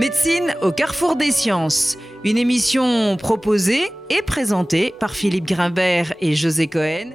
Médecine au carrefour des sciences. Une émission proposée et présentée par Philippe Grimbert et José Cohen.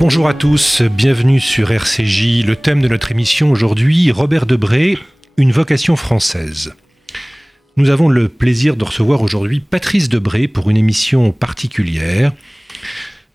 Bonjour à tous, bienvenue sur RCJ. Le thème de notre émission aujourd'hui, Robert Debré, une vocation française. Nous avons le plaisir de recevoir aujourd'hui Patrice Debré pour une émission particulière.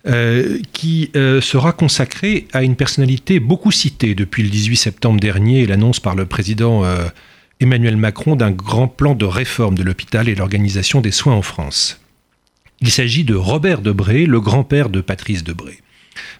Euh, qui euh, sera consacré à une personnalité beaucoup citée depuis le 18 septembre dernier et l'annonce par le président euh, Emmanuel Macron d'un grand plan de réforme de l'hôpital et l'organisation des soins en France. Il s'agit de Robert Debré, le grand-père de Patrice Debré.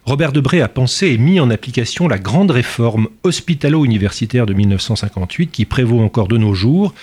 Robert Debré a pensé et mis en application la grande réforme hospitalo-universitaire de 1958 qui prévaut encore de nos jours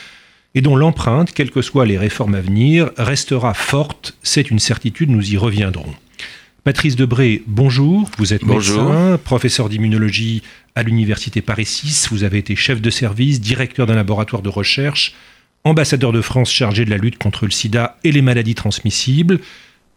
et dont l'empreinte, quelles que soient les réformes à venir, restera forte, c'est une certitude, nous y reviendrons. Patrice Debré, bonjour. Vous êtes médecin, professeur d'immunologie à l'Université Paris 6. Vous avez été chef de service, directeur d'un laboratoire de recherche, ambassadeur de France chargé de la lutte contre le sida et les maladies transmissibles.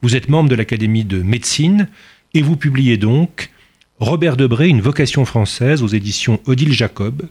Vous êtes membre de l'Académie de médecine et vous publiez donc Robert Debré, une vocation française aux éditions Odile Jacob.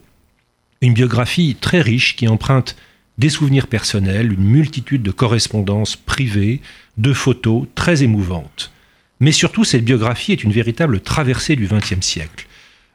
Une biographie très riche qui emprunte des souvenirs personnels, une multitude de correspondances privées, de photos très émouvantes. Mais surtout, cette biographie est une véritable traversée du XXe siècle.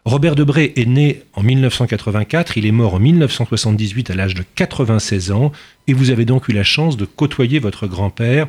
Robert Debré est né en 1984, il est mort en 1978 à l'âge de 96 ans, et vous avez donc eu la chance de côtoyer votre grand-père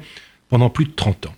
pendant plus de 30 ans.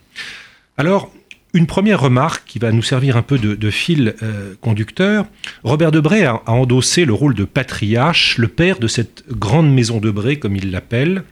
Alors, une première remarque qui va nous servir un peu de, fil euh, conducteur. Robert Debré a, a, endossé le rôle de patriarche, le père de cette grande maison Debré, comme il l'appelle,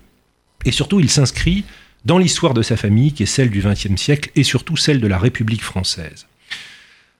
et surtout il s'inscrit dans l'histoire de sa famille, qui est celle du XXe siècle et surtout celle de la République française.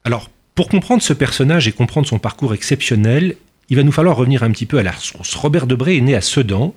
Alors, pour comprendre ce personnage et comprendre son parcours exceptionnel, il va nous falloir revenir un petit peu à la source. Robert Debré est né à Sedan.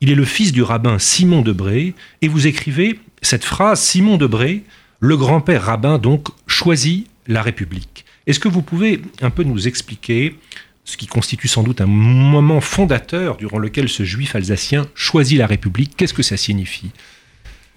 Il est le fils du rabbin Simon Debré, et vous écrivez cette phrase Simon Debré, le grand-père rabbin donc choisit la République. Est-ce que vous pouvez un peu nous expliquer ce qui constitue sans doute un moment fondateur durant lequel ce juif alsacien choisit la République? Qu'est-ce que ça signifie?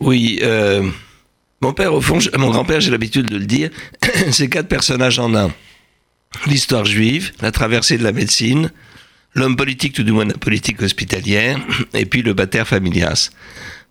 Oui, euh, mon père, au fond, mon grand-père, j'ai l'habitude de le dire, c'est quatre personnages en un. L'histoire juive, la traversée de la médecine, l'homme politique, tout du moins la politique hospitalière, et puis le bataire familias.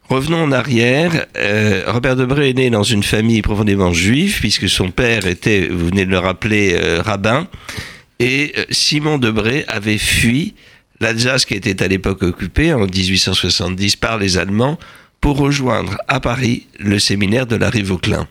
Revenons en arrière. Euh, Robert Debré est né dans une famille profondément juive, puisque son père était, vous venez de le rappeler, euh, rabbin. Et Simon Debré avait fui l'Alsace qui était à l'époque occupée en 1870 par les Allemands pour rejoindre à Paris le séminaire de la Rive Auclin.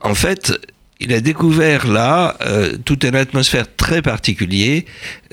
En fait, il a découvert là euh, toute une atmosphère très particulière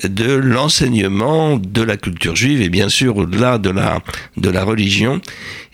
de l'enseignement de la culture juive et bien sûr au-delà de la, de la religion.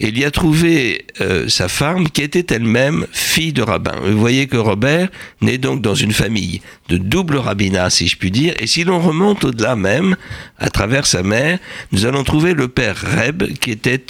Et il y a trouvé euh, sa femme qui était elle-même fille de rabbin. Vous voyez que Robert naît donc dans une famille de double rabbinat, si je puis dire. Et si l'on remonte au-delà même, à travers sa mère, nous allons trouver le père Reb, qui était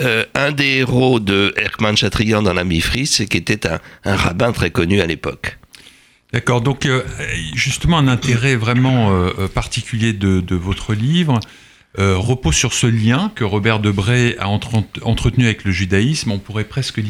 euh, un des héros de Erkman Chatrian dans la Mifris et qui était un rabbin très connu à l'époque. D'accord, donc euh, justement un intérêt vraiment particulier de, votre livre, euh, repose sur ce lien que Robert Debray a entretenu avec le judaïsme, on pourrait presque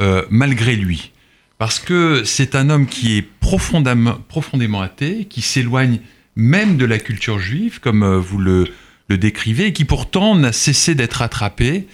euh, malgré lui. Parce que c'est un homme qui est profondément, profondément athée, qui s'éloigne même de la culture juive, comme euh, vous le, décrivez, et qui pourtant n'a cessé d'être attrapé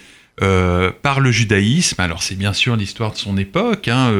par le judaïsme. Alors c'est bien sûr l'histoire de son époque, hein,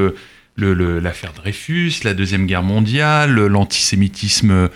l'affaire Dreyfus, la Deuxième Guerre mondiale, l'antisémitisme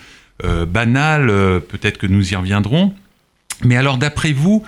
banal, peut-être que nous y reviendrons. Mais alors, d'après vous,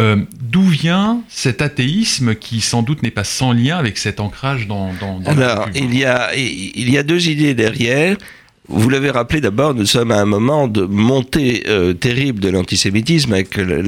euh, d'où vient cet athéisme qui sans doute n'est pas sans lien avec cet ancrage dans, dans, Alors, il y, a, il y a deux idées derrière. Vous l'avez rappelé d'abord, nous sommes à un moment de montée euh, terrible de l'antisémitisme avec euh,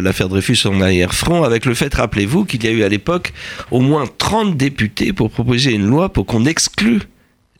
l'affaire Dreyfus en arrière-front, avec le fait, rappelez-vous, qu'il y a eu à l'époque au moins 30 députés pour proposer une loi pour qu'on exclue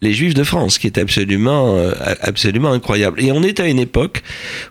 les Juifs de France, qui est absolument, absolument incroyable. Et on est à une époque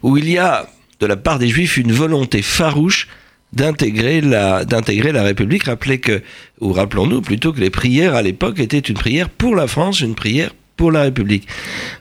où il y a de la part des Juifs une volonté farouche d'intégrer la, d'intégrer la République. Rappelez que, ou rappelons-nous plutôt que les prières à l'époque étaient une prière pour la France, une prière pour la République.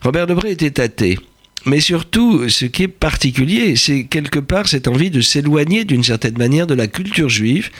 Robert Debré était athée. Mais surtout, ce qui est particulier, c'est quelque part cette envie de s'éloigner d'une certaine manière de la culture juive.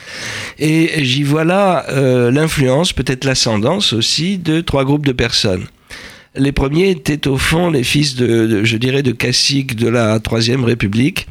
Et j'y vois là euh, l'influence, peut-être l'ascendance aussi, de trois groupes de personnes. Les premiers étaient au fond les fils de, je dirais, de caciques de la Troisième République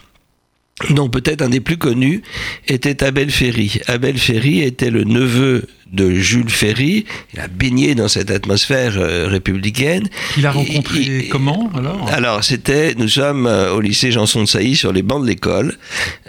dont peut-être un des plus connus était Abel Ferry. Abel Ferry était le neveu de Jules Ferry. Il a baigné dans cette atmosphère euh, républicaine. Il a rencontré comment alors? Alors c'était, nous sommes euh, au lycée Janson de Sailly sur les bancs de l'école,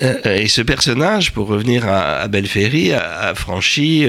euh, et ce personnage, pour revenir à Abel Ferry, a, franchi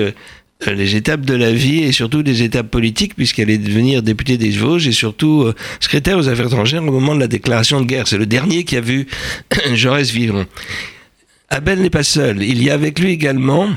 les étapes de la vie et surtout des étapes politiques puisqu'elle est devenir députée des Vosges et surtout secrétaire aux affaires étrangères au moment de la déclaration de guerre. C'est le dernier qui a vu Jaurès vivre. Abel n'est pas seul. Il y a avec lui également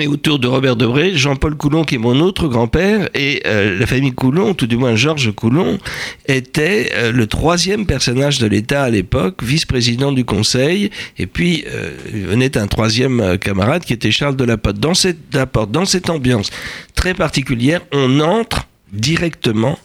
et autour de Robert Debré, Jean-Paul Coulon, qui est mon autre grand-père, et euh, la famille Coulon, tout du moins Georges Coulon, était euh, le troisième personnage de l'État à l'époque, vice-président du Conseil, et puis euh, venait un troisième camarade qui était Charles de Laporte. Dans cette, dans cette ambiance très particulière, on entre directement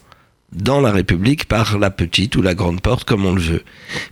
dans la République par la petite ou la grande porte comme on le veut.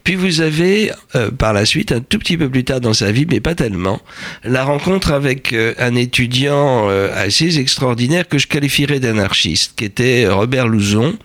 Puis vous avez euh, par la suite, un tout petit peu plus tard dans sa vie, mais pas tellement, la rencontre avec euh, un étudiant euh, assez extraordinaire que je qualifierais d'anarchiste, qui était Robert Louzon,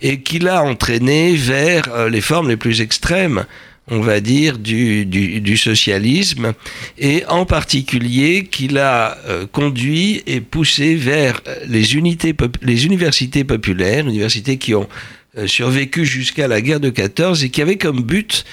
et qui l'a entraîné vers les formes les plus extrêmes on va dire, du, socialisme, et en particulier qu'il a euh, conduit et poussé vers les, unités, les universités populaires, universités qui ont euh, survécu jusqu'à la guerre de 14 et qui avaient comme but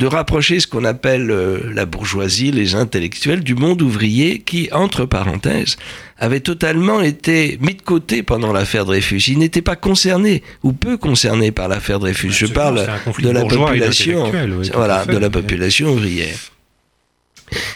de rapprocher ce qu'on appelle euh, la bourgeoisie, les intellectuels, du monde ouvrier qui, entre parenthèses, avait totalement été mis de côté pendant l'affaire Dreyfus. Il n'était pas concerné ou peu concerné par l'affaire Dreyfus. Je parle de la population, voilà, de la population ouvrière.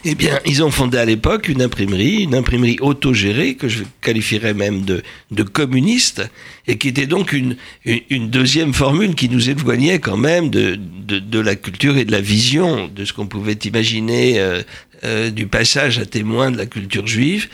Eh bien, ils ont fondé à l'époque une imprimerie, une imprimerie autogérée, que je qualifierais même de, communiste, et qui était donc une, deuxième formule qui nous éloignait quand même de, la culture et de la vision de ce qu'on pouvait imaginer euh, euh, du passage à témoin de la culture juive.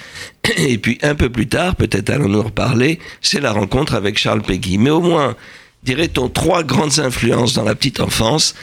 Et puis, un peu plus tard, peut-être allons nous reparler, c'est la rencontre avec Charles Péguy. Mais au moins, dirait-on, trois grandes influences dans la petite enfance.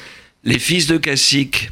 Les fils de Cassique,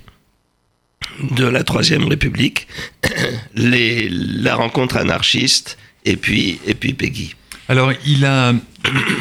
de la Troisième République, les, la rencontre anarchiste et puis, et puis Peggy. Alors, il a une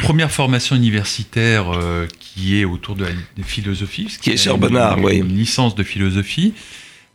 première formation universitaire euh, qui est autour de la philosophie. Qui est sur Bonnard, oui. Une licence de philosophie.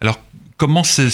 Alors, comment c'est,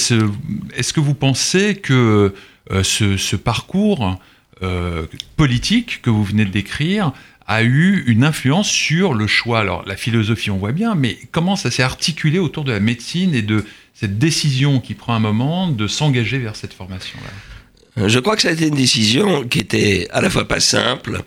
est-ce que vous pensez que euh, ce, ce, parcours euh, politique que vous venez de décrire a eu une influence sur le choix. Alors la philosophie, on voit bien, mais comment ça s'est articulé autour de la médecine et de cette décision qui prend un moment de s'engager vers cette formation-là? Euh, Je crois que ça a été une décision qui était à la fois pas simple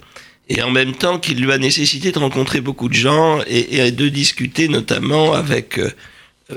et en même temps qui lui a nécessité de rencontrer beaucoup de gens et, de discuter notamment avec euh,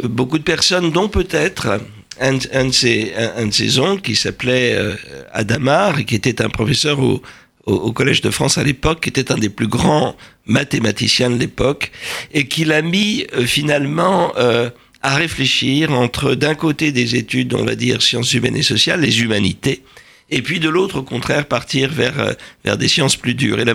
beaucoup de personnes, dont peut-être un, de ses, un, de ses oncles qui s'appelait euh, Adamar et qui était un professeur au, au, Collège de France à l'époque, qui était un des plus grands mathématiciens de l'époque, et qui l'a mis euh, finalement euh, à réfléchir entre d'un côté des études, on va dire, sciences humaines et sociales, les humanités, et puis de l'autre, au contraire, partir vers, euh, vers des sciences plus dures. Et la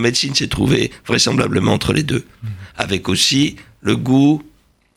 médecine s'est trouvée vraisemblablement entre les deux, mmh. avec aussi le goût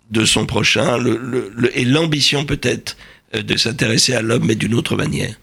de son prochain le, le, et l'ambition peut-être de s'intéresser à l'homme, mais d'une autre manière.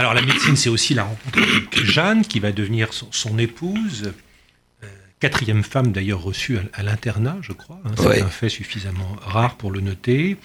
Alors la médecine, c'est aussi la rencontre avec Jeanne, qui va devenir son, épouse, euh, quatrième femme d'ailleurs reçue à, l'internat, je crois. Hein, c'est un fait suffisamment rare pour le noter.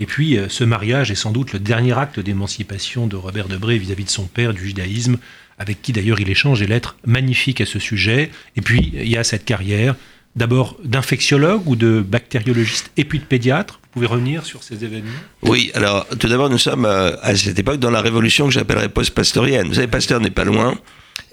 Et puis euh, ce mariage est sans doute le dernier acte d'émancipation de Robert Debré vis-à-vis de son père du judaïsme, avec qui d'ailleurs il échange des lettres magnifiques à ce sujet. Et puis il y a cette carrière d'abord d'infectiologue ou de bactériologiste et puis de pédiatre. Vous pouvez revenir sur ces événements Oui, alors tout d'abord nous sommes euh, à cette époque dans la révolution que j'appellerais post-pastorienne. Vous savez, Pasteur n'est pas loin.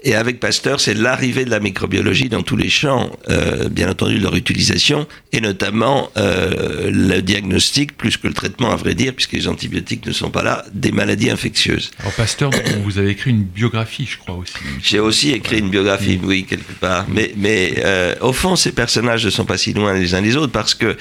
Et avec Pasteur, c'est l'arrivée de la microbiologie dans tous les champs, euh, bien entendu leur utilisation, et notamment euh, le diagnostic, plus que le traitement à vrai dire, puisque les antibiotiques ne sont pas là, des maladies infectieuses. Alors Pasteur, vous avez écrit une biographie, je crois aussi. J'ai aussi écrit une biographie, oui, quelque part. Mais, mais euh, au fond, ces personnages ne sont pas si loin les uns des autres, parce que...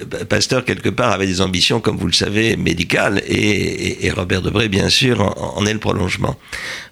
Euh, Pasteur, quelque part, avait des ambitions, comme vous le savez, médicales, et, Robert Debré, bien sûr, en, est le prolongement.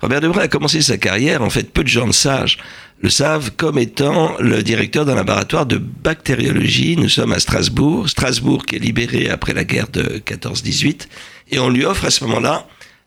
Robert Debré a commencé sa carrière, en fait, peu de gens le savent, le savent comme étant le directeur d'un laboratoire de bactériologie. Nous sommes à Strasbourg, Strasbourg qui est libéré après la guerre de 14-18, et on lui offre à ce moment-là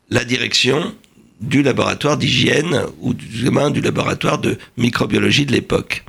la direction du laboratoire d'hygiène ou du, du laboratoire de microbiologie de l'époque.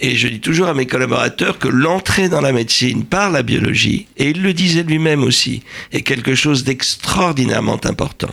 Et je dis toujours à mes collaborateurs que l'entrée dans la médecine par la biologie, et il le disait lui-même aussi, est quelque chose d'extraordinairement important.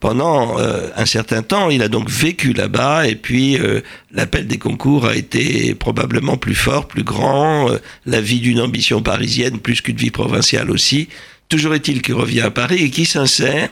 Pendant euh, un certain temps, il a donc vécu là-bas et puis euh, l'appel des concours a été probablement plus fort, plus grand, euh, la vie d'une ambition parisienne plus qu'une vie provinciale aussi. Toujours est-il qu'il revient à Paris et qui s'insère,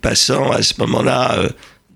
passant à ce moment-là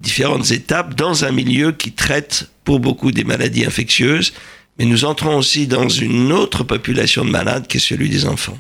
différentes étapes dans un milieu qui traite pour beaucoup des maladies infectieuses, mais nous entrons aussi dans une autre population de malades qui est celui des enfants.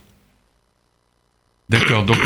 D'accord, donc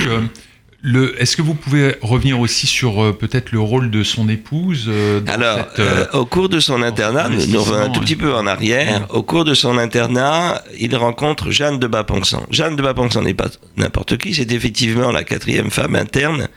est-ce que vous pouvez revenir aussi sur euh, peut-être le rôle de son épouse euh, Alors, euh, au cours de son internat, nous, revenons un tout petit peu en arrière. Au cours de son internat, il rencontre Jeanne de Baponsan. Jeanne de Baponsan n'est pas n'importe qui, c'est effectivement la quatrième femme interne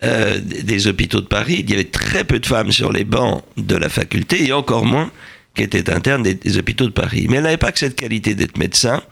des hôpitaux de Paris. Il y avait très peu de femmes sur les bancs de la faculté et encore moins qui étaient internes des, hôpitaux de Paris. Mais elle n'avait pas que cette qualité d'être médecin.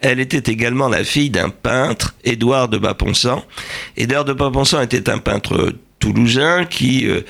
Elle était également la fille d'un peintre, Édouard de Baponsan. Édouard de Baponsan était un peintre toulousain qui euh,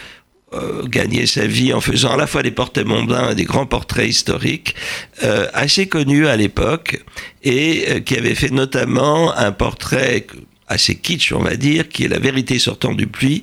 euh, gagnait sa vie en faisant à la fois des portraits mondains et des grands portraits historiques, euh, assez connus à l'époque, et qui avait fait notamment un portrait assez kitsch, on va dire, qui est La vérité sortant du puits,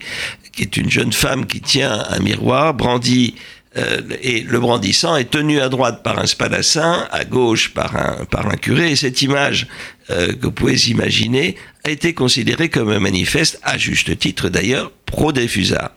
qui est une jeune femme qui tient un miroir, brandit euh, et le brandissant est tenu à droite par un spadassin, à gauche par un, par un curé, et cette image euh, que vous pouvez imaginer a été considérée comme un manifeste, à juste titre d'ailleurs, pro-Défusa.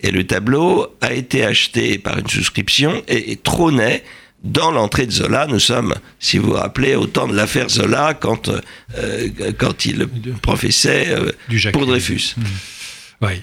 Et le tableau a été acheté par une souscription et, trônait dans l'entrée de Zola. Nous sommes, si vous vous rappelez, au temps de l'affaire Zola, quand, euh, quand il professait pour Dreyfus. Mmh. Oui.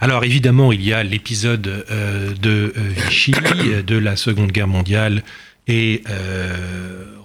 Alors évidemment, il y a l'épisode euh, de euh, Vichy, euh, de la Seconde Guerre mondiale, et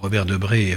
Robert Debré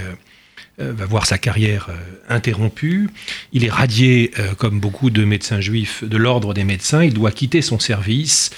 va voir sa carrière interrompue. Il est radié, comme beaucoup de médecins juifs, de l'ordre des médecins. Il doit quitter son service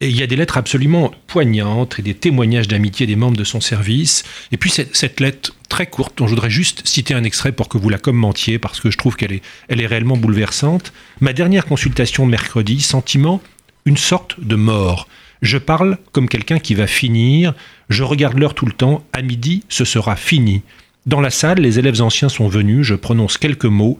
et il y a des lettres absolument poignantes et des témoignages d'amitié des membres de son service. Et puis cette, lettre très courte, dont je voudrais juste citer un extrait pour que vous la commentiez, parce que je trouve qu'elle est, elle est réellement bouleversante. Ma dernière consultation mercredi, sentiment, une sorte de mort. Je parle comme quelqu'un qui va finir, je regarde l'heure tout le temps, à midi, ce sera fini. Dans la salle, les élèves anciens sont venus, je prononce quelques mots.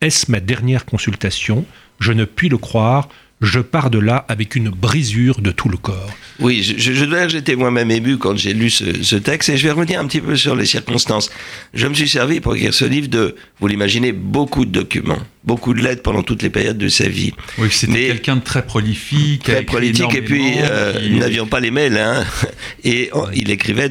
Est-ce ma dernière consultation? Je ne puis le croire, je pars de là avec une brisure de tout le corps. Oui, je, je dois dire que j'étais moi-même ému quand j'ai lu ce, texte et je vais revenir un petit peu sur les circonstances. Je me suis servi pour écrire ce livre de, vous l'imaginez, beaucoup de documents, beaucoup de lettres pendant toutes les périodes de sa vie. Oui, c'était quelqu'un de très prolifique. Très prolifique et puis euh, nous n'avions pas les mails, hein, et il écrivait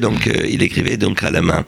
donc, euh, il écrivait donc à la main.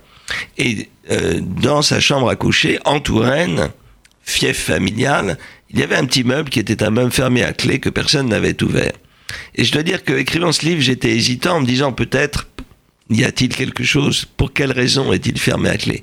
Et euh, dans sa chambre à coucher, en Touraine, fief familial, il y avait un petit meuble qui était un meuble fermé à clé que personne n'avait ouvert. Et je dois dire qu'écrivant ce livre, j'étais hésitant en me disant peut-être y a-t-il quelque chose Pour quelle raison est-il fermé à clé?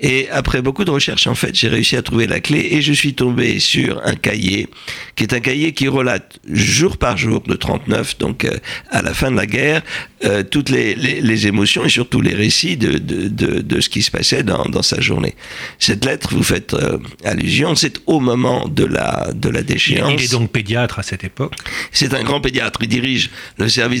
Et après beaucoup de recherches, en fait, j'ai réussi à trouver la clé et je suis tombé sur un cahier, qui est un cahier qui relate jour par jour de 39, donc euh, à la fin de la guerre, euh, toutes les, les, émotions et surtout les récits de, de, de, de ce qui se passait dans, dans, sa journée. Cette lettre, vous faites euh, allusion, c'est au moment de la, de la déchéance. Il est donc pédiatre à cette époque C'est un grand pédiatre. Il dirige le service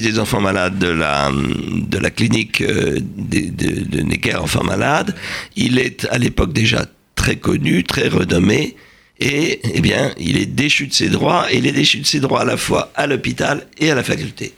des enfants malades de la, de la clinique euh, de, Necker, enfant malade. Il est à l'époque déjà très connu, très renommé. Et eh bien, il est déchu de ses droits, et il est déchu de ses droits à la fois à l'hôpital et à la faculté.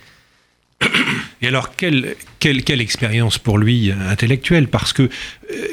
Et alors, quelle, expérience pour lui intellectuelle? Parce que euh,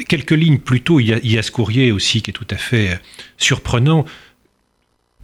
quelques lignes plus tôt, il y, a, ce courrier aussi qui est tout à fait euh, surprenant.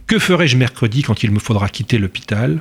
Que ferai-je mercredi quand il me faudra quitter l'hôpital?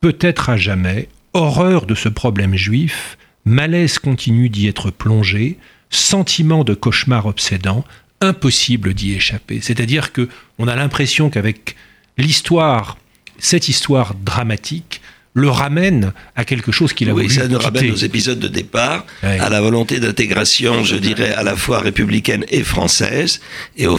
Peut-être à jamais, horreur de ce problème juif, malaise continue d'y être plongé, sentiment de cauchemar obsédant, impossible d'y échapper. C'est-à-dire que on a l'impression qu'avec l'histoire, cette histoire dramatique, le ramène à quelque chose qu'il a oui, ça nous ramène aux épisodes de départ, à la volonté d'intégration, je dirais, à la fois républicaine et française. Et au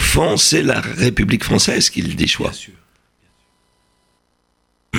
fond, c'est la République française qu'il déchoit.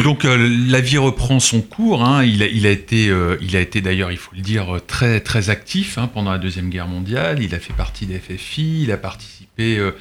Donc euh, la vie reprend son cours. Hein. Il, a, il, a, été, euh, il a été d'ailleurs, il faut le dire, très très actif hein, pendant la deuxième guerre mondiale. Il a fait partie des FFI. Il a participé euh,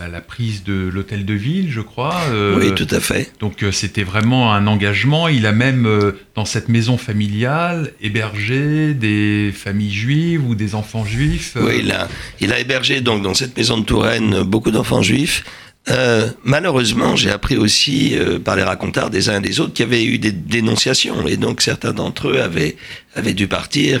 à la prise de l'hôtel de ville, je crois. oui, tout à fait. Donc c'était vraiment un engagement. Il a même, dans cette maison familiale, hébergé des familles juives ou des enfants juifs. Oui, il a, il a hébergé donc dans cette maison de Touraine beaucoup d'enfants juifs. Euh, malheureusement, j'ai appris aussi euh, par les racontars des uns et des autres qu'il y avait eu des dénonciations et donc certains d'entre eux avaient, avaient dû partir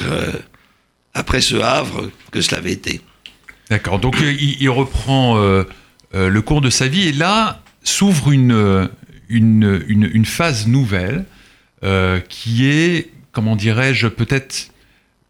euh, après ce Havre que cela avait été. D'accord, donc il, reprend le cours de sa vie et là s'ouvre une, une, une, phase nouvelle qui est, comment dirais-je, peut-être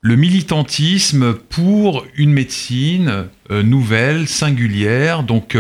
le militantisme pour une médecine nouvelle, singulière, donc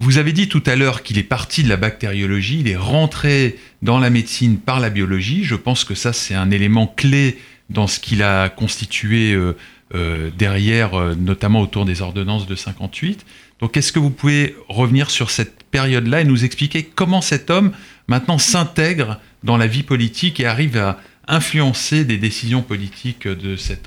vous avez dit tout à l'heure qu'il est parti de la bactériologie, il est rentré dans la médecine par la biologie. Je pense que ça, c'est un élément clé dans ce qu'il a constitué euh, euh, derrière, euh, notamment autour des ordonnances de 58. Donc, est-ce que vous pouvez revenir sur cette période-là et nous expliquer comment cet homme maintenant s'intègre dans la vie politique et arrive à influencer des décisions politiques de cet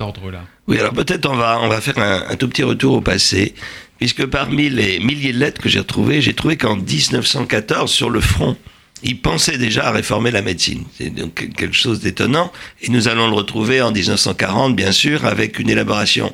ordre-là? Oui, alors peut-être on va, on va faire un, un, tout petit retour au passé puisque parmi les milliers de lettres que j'ai retrouvées, j'ai trouvé qu'en 1914, sur le front, il pensait déjà à réformer la médecine. C'est donc quelque chose d'étonnant. Et nous allons le retrouver en 1940, bien sûr, avec une élaboration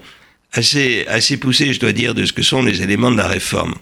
assez, assez poussée, je dois dire, de ce que sont les éléments de la réforme.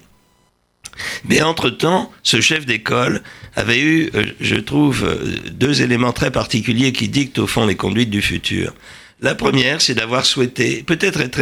Mais entre-temps, ce chef d'école avait eu, euh, je trouve, euh, deux éléments très particuliers qui dictent au fond les conduites du futur. La première, c'est d'avoir souhaité, peut-être être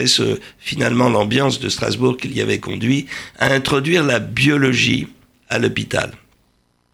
finalement l'ambiance de Strasbourg qui y avait conduit, à introduire la biologie à l'hôpital.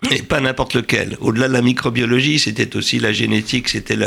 Et pas n'importe lequel. Au-delà de la microbiologie, c'était aussi la génétique, c'était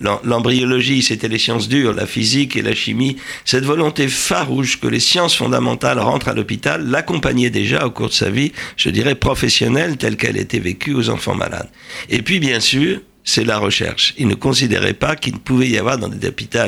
l'embryologie, c'était les sciences dures, la physique et la chimie. Cette volonté farouche que les sciences fondamentales rentrent à l'hôpital l'accompagnait déjà au cours de sa vie, je dirais professionnelle, telle qu'elle était vécue aux enfants malades. Et puis, bien sûr, c'est la recherche. Il ne considérait pas qu'il pouvait y avoir dans des hôpitaux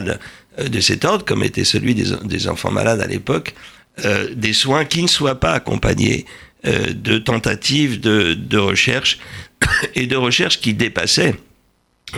euh, de cet ordre, comme était celui des, enfants malades à l'époque, euh, des soins qui ne soient pas accompagnés de tentatives de, de, recherche et de recherche qui dépassaient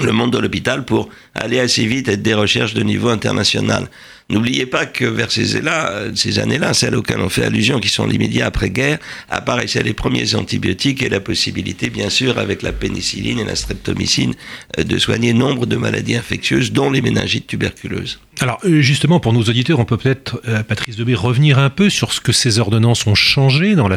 le monde de l'hôpital pour aller assez vite et des recherches de niveau international. N'oubliez pas que vers ces, là, ces années-là, celles auxquelles on fait allusion, qui sont l'immédiat après-guerre, apparaissaient les premiers antibiotiques et la possibilité, bien sûr, avec la pénicilline et la streptomycine, euh, de soigner nombre de maladies infectieuses, dont les méningites tuberculeuses. Alors, euh, justement, pour nos auditeurs, on peut peut-être, euh, Patrice Debé, revenir un peu sur ce que ces ordonnances ont changé dans la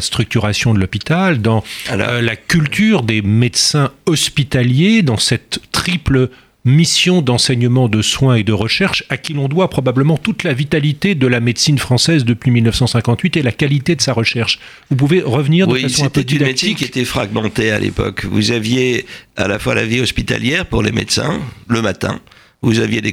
structuration de l'hôpital, dans la culture des médecins hospitaliers, dans cette triple mission d'enseignement de soins et de recherche à qui l'on doit probablement toute la vitalité de la médecine française depuis 1958 et la qualité de sa recherche. Vous pouvez revenir de façon un peu une médecine qui était fragmentée à l'époque. Vous aviez à la fois la vie hospitalière pour les médecins le matin, vous aviez des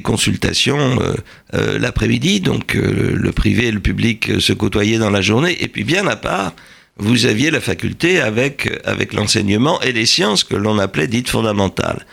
consultations euh, euh, l'après-midi, donc euh, le privé et le public se côtoyaient dans la journée, et puis bien à part, vous aviez la faculté avec, avec l'enseignement et les sciences que l'on appelait dites fondamentales.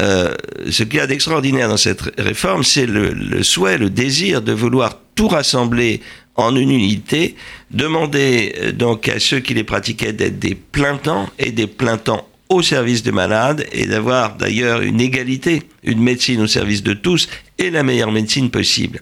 Euh, ce qu'il y a d'extraordinaire dans cette réforme, c'est le, souhait, le désir de vouloir tout rassembler en une unité, demander euh, donc à ceux qui les pratiquaient d'être des plein temps et des plein temps au service des malades et d'avoir d'ailleurs une égalité, une médecine au service de tous et la meilleure médecine possible.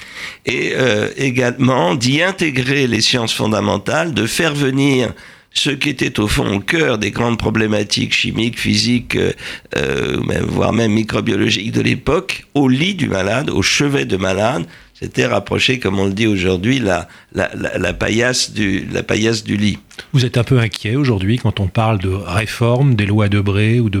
Et euh, également d'y intégrer les sciences fondamentales, de faire venir ce qui était au fond au cœur des grandes problématiques chimiques, physiques, euh, euh, voire même microbiologiques de l'époque, au lit du malade, au chevet de malade, c'était rapproché, comme on le dit aujourd'hui, la, la, la, paillasse du, la paillasse du lit. Vous êtes un peu inquiet aujourd'hui quand on parle de réforme des lois de Bré ou de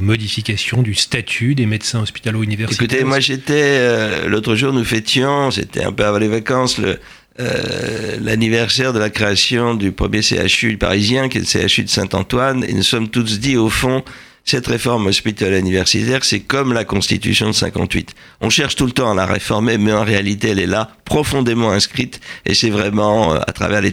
modification du statut des médecins hospitalo-universitaires? Écoutez, moi j'étais, euh, l'autre jour nous fêtions, c'était un peu avant les vacances, le, euh, l'anniversaire de la création du premier CHU parisien, qui est le CHU de Saint-Antoine, et nous sommes tous dit, au fond, cette réforme hospitalière universitaire, c'est comme la Constitution de 58. On cherche tout le temps à la réformer, mais en réalité, elle est là, profondément inscrite, et c'est vraiment, euh, à travers les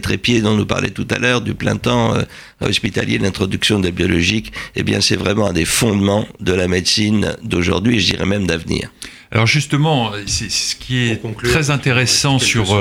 trépieds dont nous parlait tout à l'heure, du plein temps euh, hospitalier, l'introduction de la biologique, eh bien, c'est vraiment un des fondements de la médecine d'aujourd'hui, et je dirais même d'avenir. Alors justement, c'est ce qui est très intéressant sur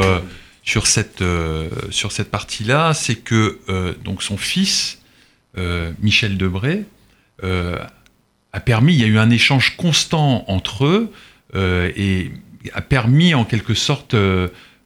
sur cette, euh, sur cette partie-là, c'est que euh, donc son fils, euh, Michel Debré, a permis, il y a eu un échange constant entre eux et a permis en quelque sorte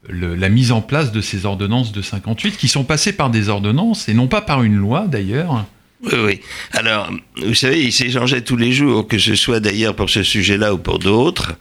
la mise en place de ces ordonnances de 58, qui sont passées par des ordonnances et non pas par une loi d'ailleurs. Oui, oui. Alors, vous savez, il s'échangeait tous les jours, que ce soit d'ailleurs pour ce sujet-là ou pour d'autres.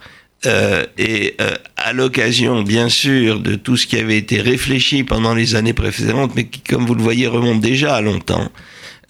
Euh, et euh, à l'occasion, bien sûr, de tout ce qui avait été réfléchi pendant les années précédentes, mais qui, comme vous le voyez, remonte déjà à longtemps,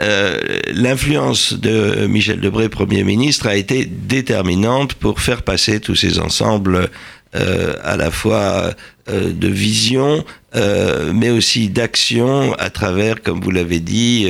euh, l'influence de Michel Debré, Premier ministre, a été déterminante pour faire passer tous ces ensembles euh, à la fois euh, de vision, euh, mais aussi d'action à travers, comme vous l'avez dit,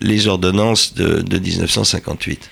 les ordonnances de, de 1958.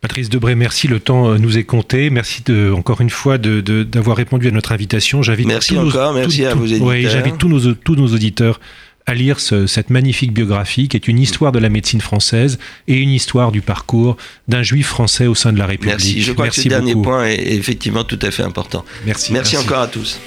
Patrice Debré, merci. Le temps nous est compté. Merci de, encore une fois d'avoir de, d'avoir répondu à notre invitation. J'invite merci encore, merci à vos éditeurs. J'invite tous nos, tous nos auditeurs à lire cette magnifique biographie qui est une histoire de la médecine française et une histoire du parcours d'un juif français au sein de la République. Merci, je crois que ce dernier point est effectivement tout à fait important. Merci. Merci, merci. encore à tous.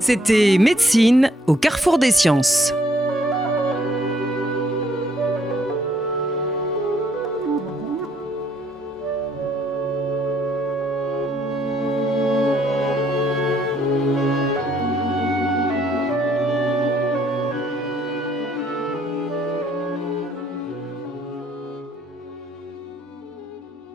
C'était Médecine au carrefour des sciences.